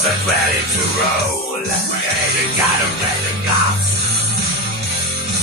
yours and ready to roll. And you gotta ready to go.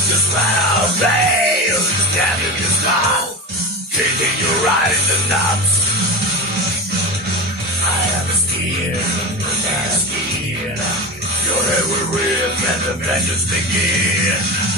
Just smell of pain, stabbing your skull, kicking you right in the nuts. I have a a skin. Your head will rip and the vengeance begin.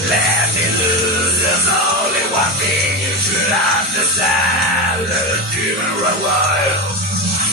Let me lose, there's only one thing you should understand. Let the demon run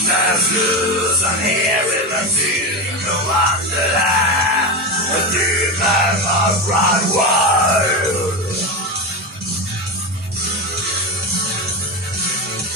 Let loose, I'm here with demon, no wonderland. The demon must run wild.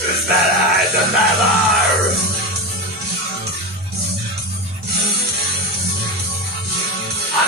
It's better than ever.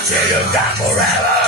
until you're gone forever.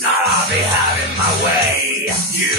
Not I'll be having my way. You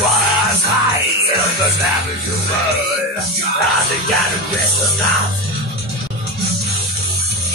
Wanna hide in the savage world. I think I regret the stop.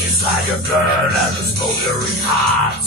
Inside your burn and the smoldering heart.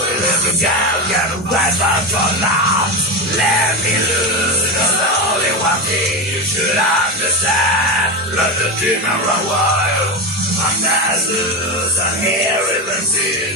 We live together, get a right back from now. Let me lose, there's only one thing you should understand. Let the demon run wild. I'm loose, I'm here even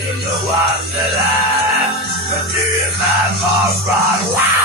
in the wonderland. The demon must run wild.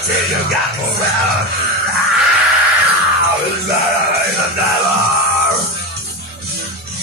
Until you got forever. It's better than ever.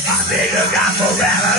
Until you got forever.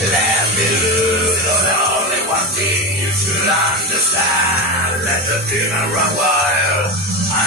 Let me lose on the only one thing you should understand. Let the demon run wild.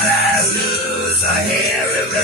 I loose, I hear it, the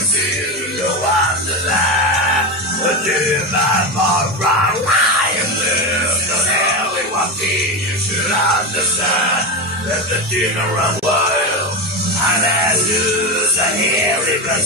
you wonderland. The demon must run wild. There's the only one thing you should understand. Let the run wild. I let loose, I hear it, the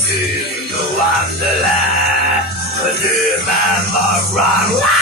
you wonderland. The demon must run wild.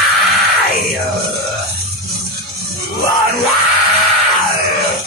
Run wild!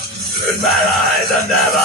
It's better than ever! Wow! Wow!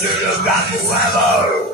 to the rotten level!